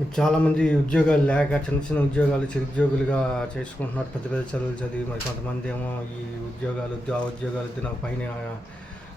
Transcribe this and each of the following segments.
చాలామంది ఉద్యోగాలు లేక చిన్న చిన్న ఉద్యోగాలు చిరుద్యోగులుగా చేసుకుంటున్నారు. పెద్ద పెద్ద చదువులు చదివి మరి కొంతమంది ఏమో ఈ ఉద్యోగాలు వద్దు ఆ ఉద్యోగాలు వద్దు నాకు పైన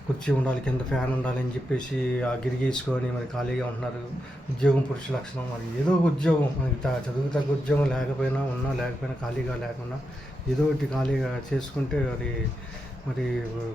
కుర్చీ ఉండాలి కింద ఫ్యాన్ ఉండాలి అని చెప్పేసి ఆ గిరిగేసుకొని మరి ఖాళీగా ఉంటున్నారు. ఉద్యోగం పురుష లక్షణం. మరి ఏదో ఒక ఉద్యోగం. మనకి చదువు తగ్గ ఉద్యోగం లేకపోయినా ఉన్నా లేకపోయినా ఖాళీగా లేకుండా ఏదో ఒకటి ఖాళీగా చేసుకుంటే మరి మరి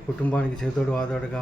కుటుంబానికి చేదోడు ఆదోడుగా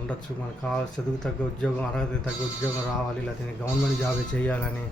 ఉండొచ్చు. మనకు కావాలి చదువు తగ్గ ఉద్యోగం అర్హత తగ్గ ఉద్యోగం రావాలి. లేకపోతే గవర్నమెంట్ జాబ్ చేయాలని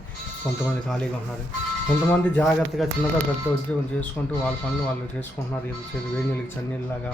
కొంతమంది ఖాళీగా ఉన్నారు. కొంతమంది జాగ్రత్తగా చిన్నగా పెద్ద ఉద్యోగం చేసుకుంటూ వాళ్ళ పనులు వాళ్ళు చేసుకుంటున్నారు. ఏదో వేణులకి వేడి నీళ్ళకి చన్నీళ్ళలాగా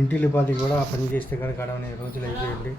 ఇంటిల్లి పాది కూడా పని చేస్తే కనుక అడవనే రోజులు అయిపోయింది.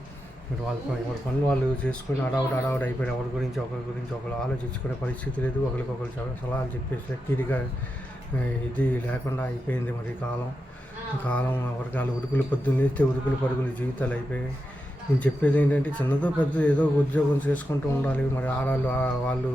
మీరు వాళ్ళ ఎవరి పనులు వాళ్ళు చేసుకుని అడవుడు అడవుడు అయిపోయి ఎవరి గురించి ఒకరి గురించి ఒకరు ఆలోచించుకునే పరిస్థితి లేదు. ఒకరికొకరు సలహాలు చెప్పేసి తీరిగా ఇది లేకుండా అయిపోయింది మరి కాలం. కాలం వర్గాలు ఉరుకులు పొద్దున్నేస్తే ఉరుకులు పరుగులు జీవితాలు అయిపోయాయి. నేను చెప్పేది ఏంటంటే చిన్నదో పెద్ద ఏదో ఉద్యోగం చేసుకుంటూ ఉండాలి. మరి ఆడవాళ్ళు వాళ్ళు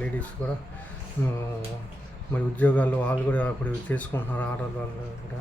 లేడీస్ కూడా మరి ఉద్యోగాల్లో వాళ్ళు కూడా ఇప్పుడు చేసుకుంటున్నారు ఆడవాళ్ళు వాళ్ళు కూడా.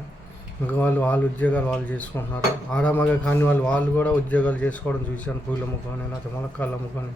వాళ్ళు వాళ్ళ ఉద్యోగాలు వాళ్ళు చేసుకుంటున్నారు. ఆడమగ కాని వాళ్ళు వాళ్ళు కూడా ఉద్యోగాలు చేసుకోవడం చూశాను. పూలు అమ్ముకొని లేకపోతే మొలక్కాళ్ళు అమ్ముకొని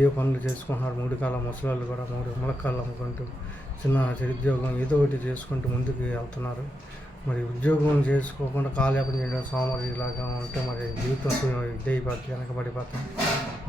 ఏ పనులు చేసుకుంటున్నారు? మూడు కాల ముసలాళ్ళు కూడా మూడు మొలక్కాళ్ళు అమ్ముకుంటూ చిన్న చిరుద్యోగం ఏదో ఒకటి చేసుకుంటూ ముందుకు వెళ్తున్నారు. మరి ఉద్యోగం చేసుకోకుండా కాలయాపన చేయడం సోమరిలాగా ఉంటే మరి జీవితం ఇదే అయిపోతుంది వెనకబడిపోతాం.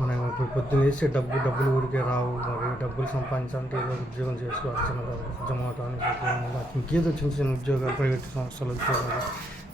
మనం ఇప్పుడు పొద్దున్న వేసి డబ్బు డబ్బులు ఊరికే రావు. మరి డబ్బులు సంపాదించాలంటే ఏదో ఉద్యోగం చేసుకోవాలి చిన్న జొమాటో అని ఇంకేదో చిన్న చిన్న ఉద్యోగాలు ప్రైవేట్ సంస్థలు ఉద్యోగాలు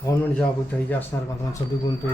గవర్నమెంట్ జాబ్ ట్రై చేస్తున్నారు కొంతమంది చదువుకుంటూ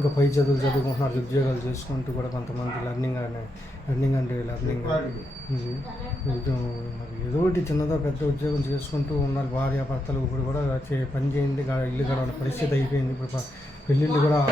ఇంకా పై చదువులు చదువుకుంటున్నారు ఉద్యోగాలు చేసుకుంటూ కూడా కొంతమంది లర్నింగ్ అనే లర్నింగ్ అంటే లర్నింగ్ మరి ఏదో ఒకటి చిన్నదో పెద్ద ఉద్యోగం చేసుకుంటూ ఉన్నారు. భార్య భర్తలు ఇప్పుడు కూడా చే- పని చేయండి ఇల్లు గడవని పరిస్థితి అయిపోయింది. ఇప్పుడు పెళ్ళిళ్ళు కూడా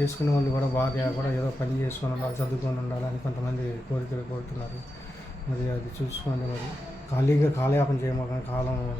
చేసుకునే వాళ్ళు కూడా భార్య కూడా ఏదో పని చేసుకొని ఉండాలి చదువుకొని ఉండాలని కొంతమంది కోరికలు కోరుతున్నారు. మరి అది చూసుకోండి మరి. ఖాళీగా కాలయాపన చేయమో కాలం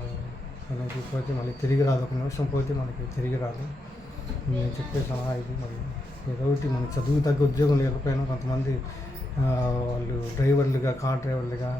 అనేది పోతే మళ్ళీ తిరిగి రాదు. ఒక నిమిషం పోతే మనకి తిరిగి రాదు. నేను చెప్పే సలహా ఇది. మరి ఏదో ఒకటి మన చదువు తగ్గ ఉద్యోగం లేకపోయినా కొంతమంది వాళ్ళు డ్రైవర్లుగా కార్ డ్రైవర్లుగా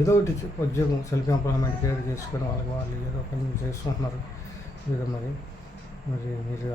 ఏదో ఒకటి ఉద్యోగం సెల్ఫ్ ఎంప్లాయ్మెంట్ క్రియేట్ చేసుకొని వాళ్ళకి వాళ్ళు ఏదో పని చేసుకుంటున్నారు ఏదో మరి మరి మీరు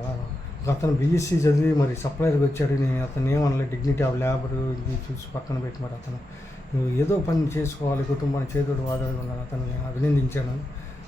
అతను బీఎస్సీ చదివి మరి సప్లైర్కి వచ్చాడు. నేను అతను ఏమనలే డిగ్నిటీ ఆఫ్ లేబర్ ఇది చూసి పక్కన పెట్టి మరి అతను. నువ్వు ఏదో పని చేసుకోవాలి కుటుంబాన్ని చేతుడు వాదాడు ఉన్నాను అతన్ని అభినందించాను.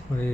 మరి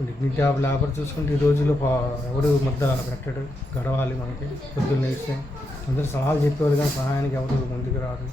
డిగ్నిటీ ఆఫ్ లేబర్ చూసుకుంటే ఈ రోజుల్లో పా- ఎవడు ముద్ద పెట్టడు గడవాలి మనకి పొద్దున్న ఇస్తే అందరూ సలహాలు చెప్పేవాళ్ళు కానీ సహాయానికి ఎవరు ముందుకు రారు.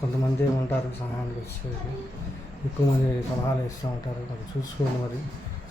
కొంతమంది ఉంటారు సహాయానికి వచ్చేది. ఎక్కువ మంది సలహాలు ఇస్తూ ఉంటారు. మరి చూసుకోండి మరి.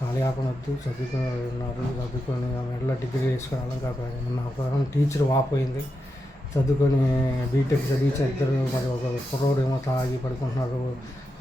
కాలయాపన వద్దు చదువుకుని ఉన్నారు. చదువుకొని మెడలో డిగ్రీ వేసుకొని అలా కాకపోయింది నా ఒక టీచర్ వాపోయింది. చదువుకొని బీటెక్ చదివి ఇద్దరు మరి ఒక కుర్రోడు ఏమో తాగి పడుకుంటున్నారు.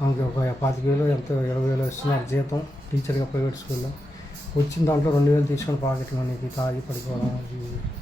ఆమెకి ఒక పాతిక వేలు ఎంతో ఇరవై వేలు ఇస్తున్నారు జీతం టీచర్గా ప్రైవేట్ స్కూల్లో. వచ్చిన దాంట్లో రెండు వేలు తీసుకొని పాకెట్ మనీకి తాగి పడుకోవడం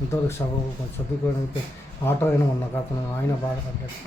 ఇంతవరకు చదువు చదువుకొని ఆటో అయినా ఉన్నాక అతను ఆయన బాధపడ్డాడు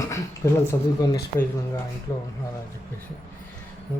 పిల్లలు చదువుకొని నిష్ప్రయోజనంగా ఇంట్లో ఉంటున్నారు అని చెప్పేసి.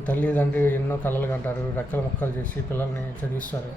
తల్లిదండ్రులు ఎన్నో కళలు కంటారు రెక్కల ముక్కలు చేసి పిల్లల్ని చదివిస్తారు.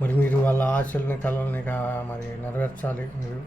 మరి మీరు వాళ్ళ ఆశల్ని కళల్ని మరి నెరవేర్చాలి. మీరు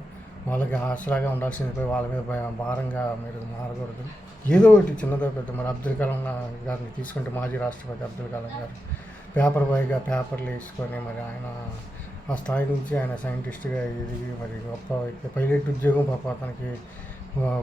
వాళ్ళకి ఆసరాగా ఉండాల్సింది పోయి వాళ్ళ మీద భారంగా మీరు మారకూడదు. ఏదో ఒకటి చిన్నదో పెద్ద మరి అబ్దుల్ కలాం గారిని తీసుకుంటే మాజీ రాష్ట్రపతి అబ్దుల్ కలాం గారు పేపర్ బాయ్గా పేపర్లు వేసుకొని మరి ఆయన ఆ స్థాయి నుంచి ఆయన సైంటిస్ట్గా ఎదిగి మరి గొప్ప వ్యక్తి. పైలట్ ఉద్యోగం పాప అతనికి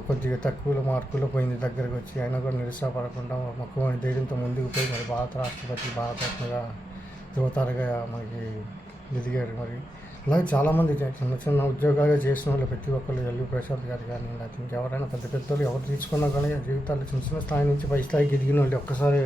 కొద్దిగా తక్కువ మార్కులు పోయింది దగ్గరకు వచ్చి. ఆయన కూడా నిరుత్సాహపడకుండా మక్కువ ధైర్యంతో ముందుకు పోయి మరి భారత రాష్ట్రపతి భారతరత్నగా యువతరగా మనకి ఎదిగారు మరి. అలాగే చాలామంది చిన్న చిన్న ఉద్యోగాలు చేసిన వాళ్ళు ప్రతి ఒక్కరు ఎల్లు ప్రసాద్ గారు కానీ లేకపోతే ఇంకెవరైనా పెద్ద పెద్ద వాళ్ళు ఎవరు తీసుకున్నా కానీ జీవితాలు చిన్న చిన్న స్థాయి నుంచి పై స్థాయికి ఎదిగిన వాళ్ళు ఒక్కసారి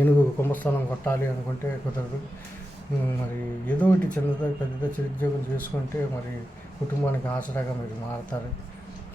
ఏనుగు కుంభస్థానం కొట్టాలి అనుకుంటే కుదరదు. మరి ఏదో ఒకటి చిన్నదో పెద్దదో చిరుద్యోగం చేసుకుంటే మరి కుటుంబానికి ఆసరాగా మీరు మారుతారు.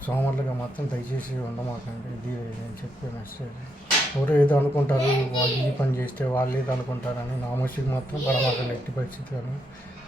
సోమరులుగా మాత్రం దయచేసి ఉండమాకండి. ఇది నేను చెప్పే మెసేజ్ ఎవరు ఏదో అనుకుంటారు వాళ్ళు వాళ్ళు అనుకుంటారని నామోషికి మాత్రం పడమాకండి ఎట్టి పరిస్థితులను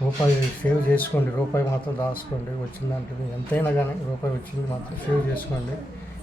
రూపాయి సేవ్ చేసుకోండి రూపాయి మాత్రం దాచుకోండి వచ్చిందంటే ఎంతైనా కానీ రూపాయి వచ్చింది మాత్రం సేవ్ చేసుకోండి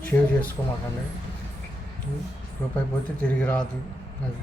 సేవ్ చేసుకోమాకండి. రూపాయి పోతే తిరిగి రాదు అది.